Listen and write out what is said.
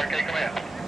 Parque aí, calma.